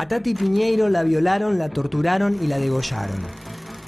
A Tati Piñeiro la violaron, la torturaron y la degollaron.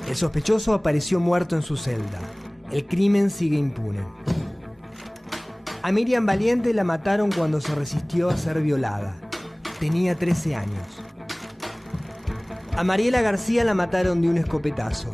El sospechoso apareció muerto en su celda. El crimen sigue impune. A Miriam Valiente la mataron cuando se resistió a ser violada. Tenía 13 años. A Mariela García la mataron de un escopetazo.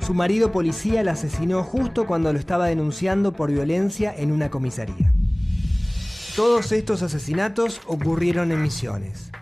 Su marido policía la asesinó justo cuando lo estaba denunciando por violencia en una comisaría. Todos estos asesinatos ocurrieron en Misiones.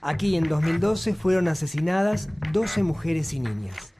Aquí en 2012 fueron asesinadas 12 mujeres y niñas.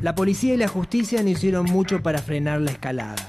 La policía y la justicia no hicieron mucho para frenar la escalada.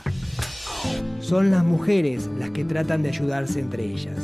Son las mujeres las que tratan de ayudarse entre ellas.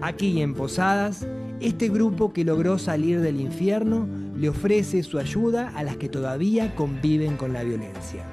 Aquí en Posadas, este grupo que logró salir del infierno le ofrece su ayuda a las que todavía conviven con la violencia.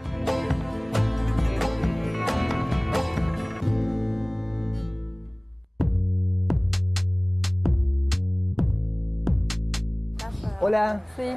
Hola. Sí.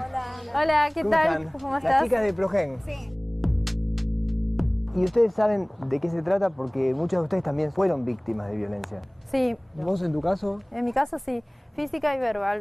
Hola, ¿qué ¿cómo tal? están? ¿Cómo Las estás? chicas de Progen. Sí. Y ustedes saben de qué se trata porque muchas de ustedes también fueron víctimas de violencia. Sí, ¿Vos en tu caso? en mi caso sí, física y verbal.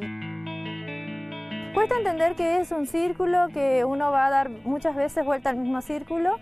Cuesta entender que es un círculo, que uno va a dar muchas veces vuelta al mismo círculo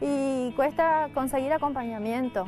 y cuesta conseguir acompañamiento.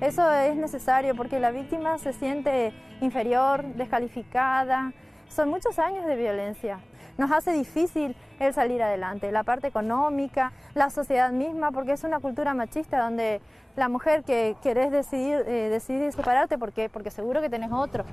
Eso es necesario porque la víctima se siente inferior, descalificada. Son muchos años de violencia. Nos hace difícil el salir adelante, la parte económica, la sociedad misma, porque es una cultura machista donde la mujer que querés decidir, eh, decidir separarte, ¿por qué? Porque seguro que tenés otro.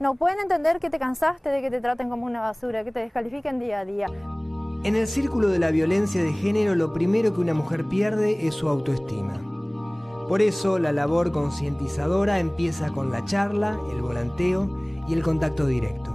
No pueden entender que te cansaste de que te traten como una basura, que te descalifiquen día a día. En el círculo de la violencia de género lo primero que una mujer pierde es su autoestima. Por eso la labor concientizadora empieza con la charla, el volanteo y el contacto directo.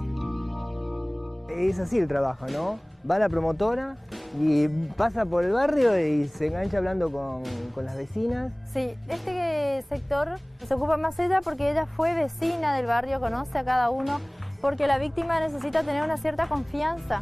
Es así el trabajo, ¿no? Va la promotora y pasa por el barrio y se engancha hablando con, con las vecinas. Sí, este sector se ocupa más ella porque ella fue vecina del barrio, conoce a cada uno, porque la víctima necesita tener una cierta confianza.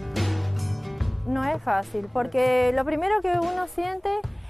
No es fácil, porque lo primero que uno siente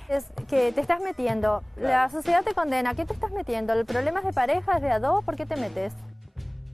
es que te estás metiendo. La sociedad te condena, ¿qué te estás metiendo? El problema es de pareja, es de a dos, ¿por qué te metes?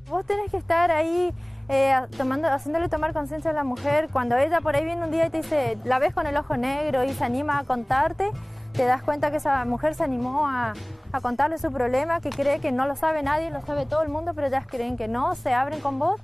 Vos tenés que estar ahí eh, haciéndole tomar conciencia a la mujer. Cuando ella por ahí viene un día y te dice, la ves con el ojo negro y se anima a contarte, te das cuenta que esa mujer se animó a, a contarle su problema, que cree que no lo sabe nadie, lo sabe todo el mundo, pero ellas creen que no, se abren con vos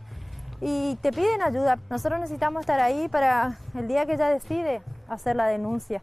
y te piden ayuda. Nosotros necesitamos estar ahí para el día que ella decide hacer la denuncia.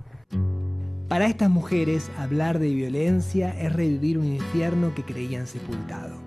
Para estas mujeres, hablar de violencia es revivir un infierno que creían sepultado.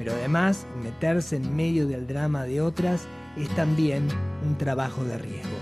Pero además, meterse en medio del drama de otras es también un trabajo de riesgo.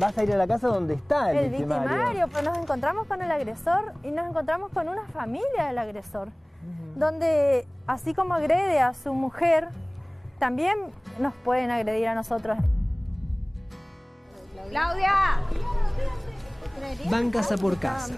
Vas a ir a la casa donde está El victimario, pues nos encontramos con el agresor y nos encontramos con una familia del agresor, donde así como agrede a su mujer, también nos pueden agredir a nosotros. Claudia. Van casa por casa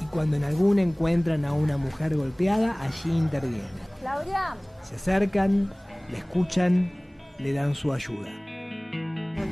y cuando en alguna encuentran a una mujer golpeada, allí intervienen. Claudia, Se acercan, la escuchan, le dan su ayuda.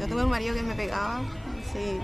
Yo tuve un marido que me pegaba, sí,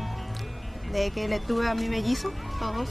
de que le tuve a mi mellizo, todos.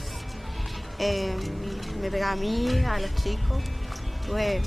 Eh, me pegaba a mí, a los chicos. Estuve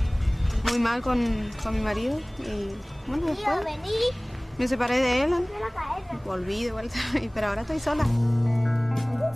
muy mal con, con mi marido y bueno, después me separé de él. Volví de vuelta, pero ahora estoy sola.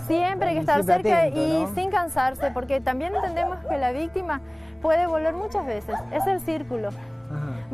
siempre hay que estar Siempre cerca atento, y ¿no? sin cansarse, porque también entendemos que la víctima puede volver muchas veces, es el círculo.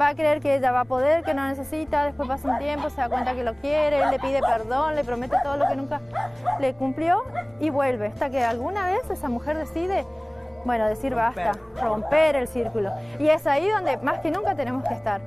Va a creer que ella va a poder, que no necesita, después pasa un tiempo, se da cuenta que lo quiere, él le pide perdón, le promete todo lo que nunca le cumplió y vuelve, hasta que alguna vez esa mujer decide, bueno, decir basta, romper el círculo. Y es ahí donde más que nunca tenemos que estar.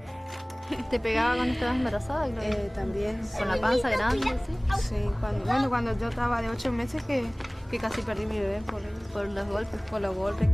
¿Te pegaba cuando estabas embarazada? Gloria? Eh, también. Con la panza grande, ¿sí? Sí, cuando, bueno, cuando yo estaba de ocho meses que, que casi perdí mi bebé por, Por los golpes. por los golpes.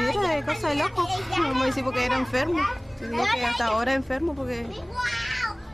Y era de cosa de loco, como decir porque era enfermo. Que hasta ahora es enfermo porque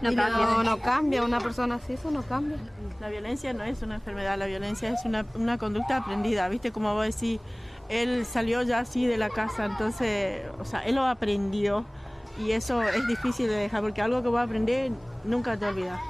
No cambia. no, no cambia, una persona así, eso no cambia. La violencia no es una enfermedad, la violencia es una, una conducta aprendida, ¿viste? Como vos decís, él salió ya así de la casa, entonces, o sea, él lo aprendió y eso es difícil de dejar porque algo que vos aprendés nunca te olvidas.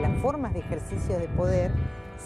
Las formas de ejercicio de poder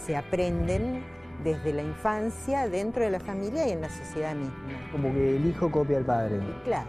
se aprenden desde la infancia, dentro de la familia y en la sociedad misma. Como que el hijo copia al padre. Y claro,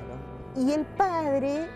Y el padre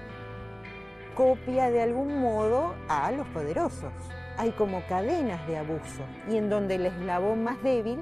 copia de algún modo a los poderosos. Hay como cadenas de abuso y en donde el eslabón más débil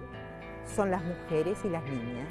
son las mujeres y las niñas.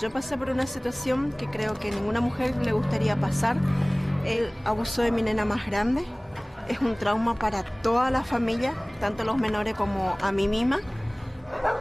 Yo pasé por una situación que creo que ninguna mujer le gustaría pasar. Él abusó de mi nena más grande. Es un trauma para toda la familia, tanto los menores como a mí misma.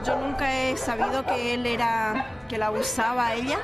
Yo nunca he sabido que él era, que la abusaba a ella.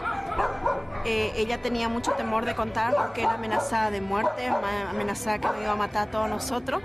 Eh, ella tenía mucho temor de contar porque era amenazada de muerte, amenazada que nos iba a matar a todos nosotros.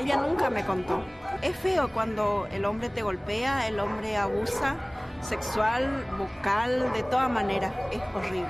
Ella nunca me contó. Es feo cuando el hombre te golpea, el hombre abusa sexual, vocal, de todas maneras. Es horrible.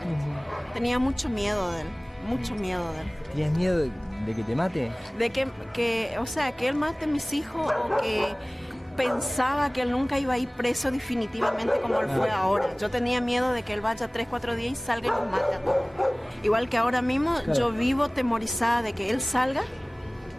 Tenía mucho miedo de él, mucho miedo de él. ¿Tienes miedo de, de que te mate? De que, que, o sea, que él mate a mis hijos o que pensaba que él nunca iba a ir preso definitivamente como él fue ahora. Yo tenía miedo de que él vaya tres, cuatro días y salga y nos mate a todos. Igual que ahora mismo, yo vivo temorizada de que él salga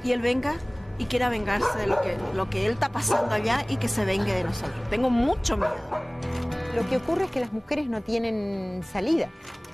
y él venga y quiera vengarse de lo que, lo que él está pasando allá y que se vengue de nosotros. Tengo mucho miedo. Lo que ocurre es que las mujeres no tienen salida.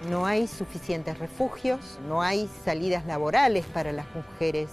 No hay suficientes refugios, no hay salidas laborales para las mujeres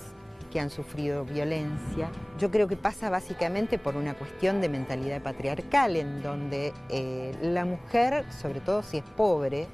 que han sufrido violencia. Yo creo que pasa básicamente por una cuestión de mentalidad patriarcal, en donde eh, la mujer, sobre todo si es pobre,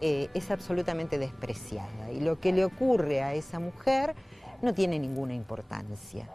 eh, es absolutamente despreciada. Y lo que le ocurre a esa mujer no tiene ninguna importancia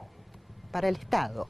para el Estado.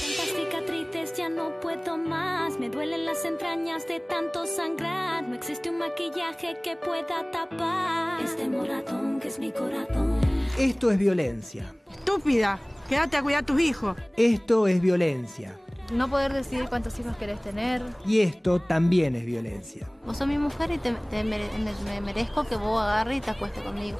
Tantas cicatrices ya no puedo más, me duelen las entrañas de tanto sangrar, no existe un maquillaje que pueda tapar este moratón que es mi corazón. Esto es violencia. Estúpida, quédate a cuidar a tus hijos. Esto es violencia. No poder decidir cuántos hijos querés tener. Y esto también es violencia. Vos sos mi mujer y te, te mere- me, me merezco que vos agarres y te acuestes conmigo.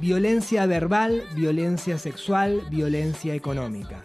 Violencia verbal, violencia sexual, violencia económica.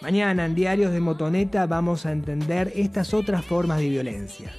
Mañana en Diarios de Motoneta vamos a entender estas otras formas de violencia.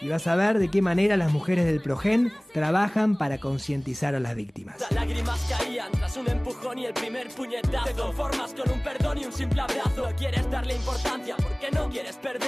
Y vas a ver de qué manera las mujeres del Progen trabajan para concientizar a las víctimas. Lágrimas caían tras un empujón y el primer puñetazo. Te conformas con un perdón y un simple abrazo. No quieres darle importancia porque no quieres perder.